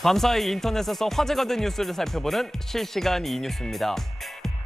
밤사이 인터넷에서 화제가 된 뉴스를 살펴보는 실시간 이뉴스입니다.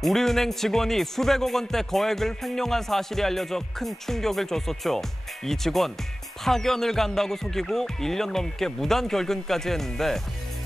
우리은행 직원이 수백억 원대 거액을 횡령한 사실이 알려져 큰 충격을 줬었죠. 이 직원 파견을 간다고 속이고 1년 넘게 무단 결근까지 했는데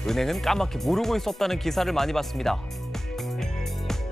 은행은 까맣게 모르고 있었다는 기사를 많이 봤습니다.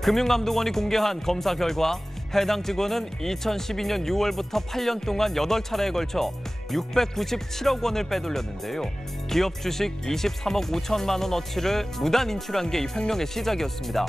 금융감독원이 공개한 검사 결과 해당 직원은 2012년 6월부터 8년 동안 8차례에 걸쳐 697억 원을 빼돌렸는데요. 기업 주식 23억 5천만 원어치를 무단 인출한 게 이 횡령의 시작이었습니다.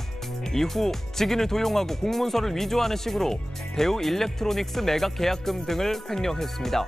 이후 직인을 도용하고 공문서를 위조하는 식으로 대우 일렉트로닉스 매각 계약금 등을 횡령했습니다.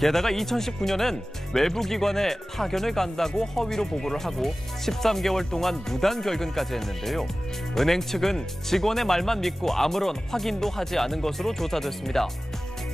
게다가 2019년엔 외부 기관에 파견을 간다고 허위로 보고를 하고 13개월 동안 무단 결근까지 했는데요. 은행 측은 직원의 말만 믿고 아무런 확인도 하지 않은 것으로 조사됐습니다.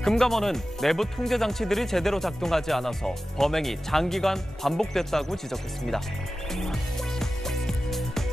금감원은 내부 통제 장치들이 제대로 작동하지 않아서 범행이 장기간 반복됐다고 지적했습니다.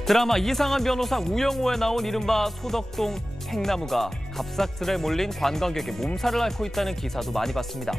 드라마 이상한 변호사 우영우에 나온 이른바 소덕동 팽나무가 갑작스레 몰린 관광객의 몸살을 앓고 있다는 기사도 많이 봤습니다.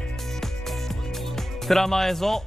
드라마에서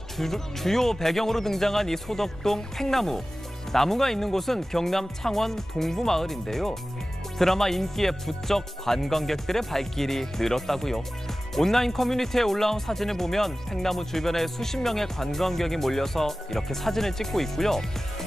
주, 요 배경으로 등장한 이 소덕동 팽나무. 나무가 있는 곳은 경남 창원 동부마을인데요. 드라마 인기에 부쩍 관광객들의 발길이 늘었다고요. 온라인 커뮤니티에 올라온 사진을 보면 팽나무 주변에 수십 명의 관광객이 몰려서 이렇게 사진을 찍고 있고요.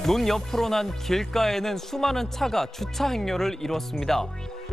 논 옆으로 난 길가에는 수많은 차가 주차 행렬을 이뤘습니다.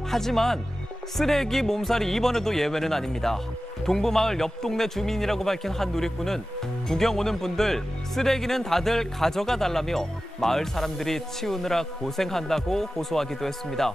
하지만 쓰레기 몸살이 이번에도 예외는 아닙니다. 동부마을 옆 동네 주민이라고 밝힌 한 누리꾼은 구경 오는 분들 쓰레기는 다들 가져가 달라며 마을 사람들이 치우느라 고생한다고 호소하기도 했습니다.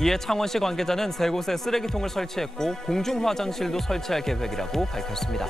이에 창원시 관계자는 세 곳에 쓰레기통을 설치했고 공중 화장실도 설치할 계획이라고 밝혔습니다.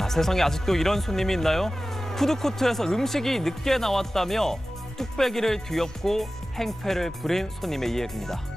아, 세상에 아직도 이런 손님이 있나요? 푸드코트에서 음식이 늦게 나왔다며 뚝배기를 뒤엎고 행패를 부린 손님의 이야기입니다.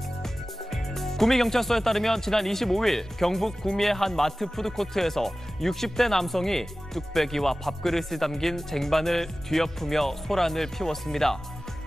구미경찰서에 따르면 지난 25일 경북 구미의 한 마트 푸드코트에서 60대 남성이 뚝배기와 밥그릇이 담긴 쟁반을 뒤엎으며 소란을 피웠습니다.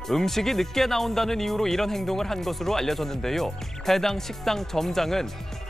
음식이 늦게 나온다는 이유로 이런 행동을 한 것으로 알려졌는데요. 해당 식당 점장은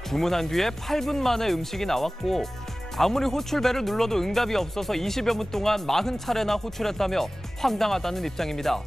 주문한 뒤에 8분 만에 음식이 나왔고 아무리 호출벨을 눌러도 응답이 없어서 20여 분 동안 40차례나 호출했다며 황당하다는 입장입니다.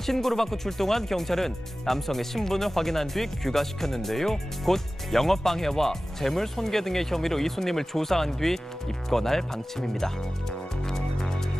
신고를 받고 출동한 경찰은 남성의 신분을 확인한 뒤 귀가시켰는데요. 곧 영업방해와 재물 손괴 등의 혐의로 이 손님을 조사한 뒤 입건할 방침입니다.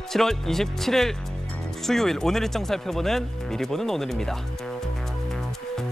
7월 27일 수요일 오늘 일정 살펴보는 미리 보는 오늘입니다.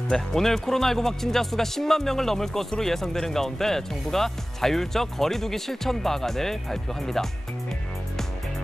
네, 오늘 코로나19 확진자 수가 10만 명을 넘을 것으로 예상되는 가운데 정부가 자율적 거리두기 실천 방안을 발표합니다.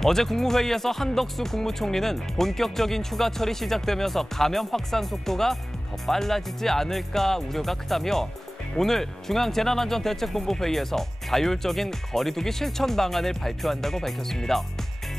어제 국무회의에서 한덕수 국무총리는 본격적인 휴가 철이 시작되면서 감염 확산 속도가 더 빨라지지 않을까 우려가 크다며 오늘 중앙재난안전대책본부 회의에서 자율적인 거리두기 실천 방안을 발표한다고 밝혔습니다.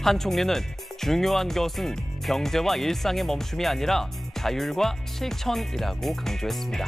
한 총리는 중요한 것은 경제와 일상의 멈춤이 아니라 자율과 실천이라고 강조했습니다.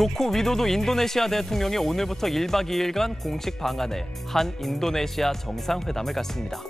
조코 위도도 인도네시아 대통령이 오늘부터 1박 2일간 공식 방한해 한 인도네시아 정상회담을 갖습니다.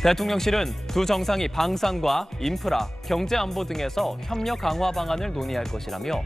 대통령실은 두 정상이 방산과 인프라, 경제 안보 등에서 협력 강화 방안을 논의할 것이라며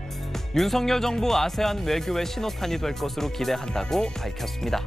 윤석열 정부 아세안 외교의 신호탄이 될 것으로 기대한다고 밝혔습니다.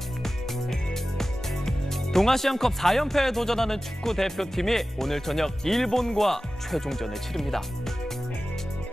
동아시안컵 4연패에 도전하는 축구 대표팀이 오늘 저녁 일본과 최종전을 치릅니다.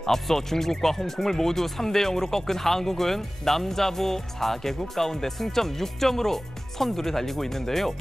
앞서 중국과 홍콩을 모두 3대 0으로 꺾은 한국은 남자부 4개국 가운데 승점 6점으로 선두를 달리고 있는데요.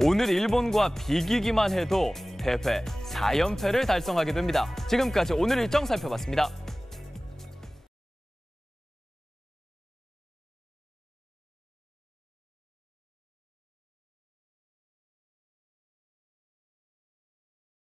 오늘 일본과 비기기만 해도 대회 4연패를 달성하게 됩니다. 지금까지 오늘 일정 살펴봤습니다.